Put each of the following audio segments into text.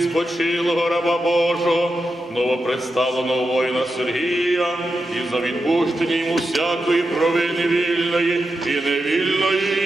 спочилого раба Божого, новопредставленого воїна Сергія, і за відпущення йому всякої провини вільної і невільної.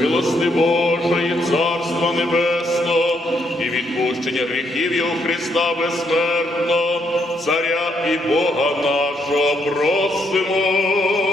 Милости Божої, Царства Небесного і відпущення гріхів Його Христа безсмертного, Царя і Бога нашого просимо.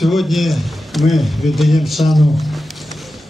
Сьогодні ми віддаємо шану,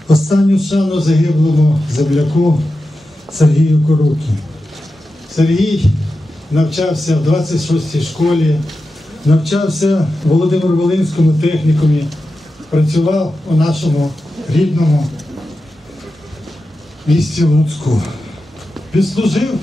останню шану загиблому земляку Сергію Корукі. Сергій навчався в 26-й школі, навчався в Володимир-Волинському технікумі, працював у нашому рідному місті Луцьку. Відслужив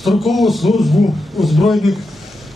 строкову службу у Збройних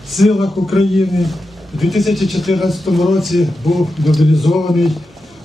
силах України. У 2014 році був мобілізований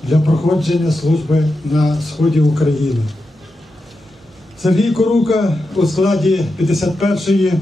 для проходження служби на сході України. Сергій Корука у складі 51-ї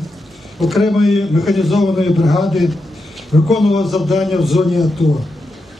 окремої механізованої бригади виконував завдання в зоні АТО.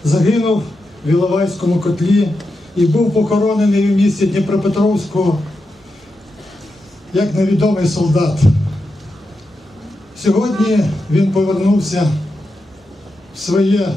Загинув в Іловайському котлі і був похоронений у місті Дніпропетровську як невідомий солдат. Сьогодні він повернувся своє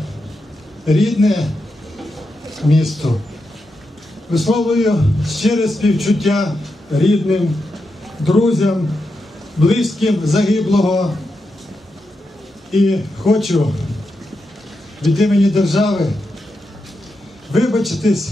рідне місто. Висловлюю щире співчуття рідним, друзям, близьким загиблого і хочу від імені держави вибачитись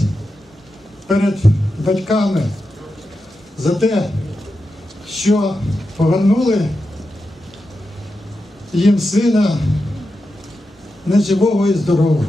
перед батьками за те, що повернули їм сина неживого і здорового.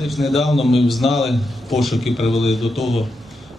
Лише недавно ми взнали, пошуки привели до того,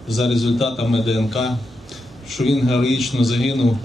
за результатами ДНК, що він героїчно загинув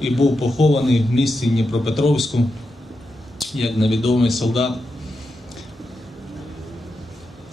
і був похований в місті Дніпропетровську як невідомий солдат.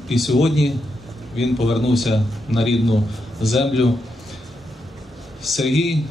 І сьогодні він повернувся на рідну землю. Сергій,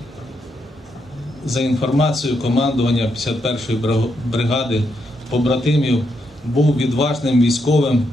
за інформацією командування 51-ї бригади побратимів, був відважним військовим.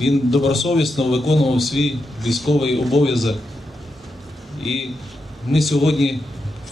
Він добросовісно виконував свій військовий обов'язок. І ми сьогодні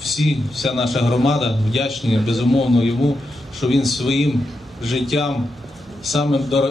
всі, вся наша громада вдячні безумовно йому, що він своїм життям,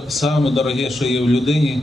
саме, дороге, що є в людині,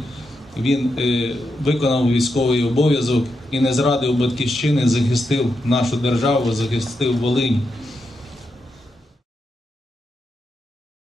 він е, виконав військовий обов'язок і не зрадив батьківщини, захистив нашу державу, захистив Волинь.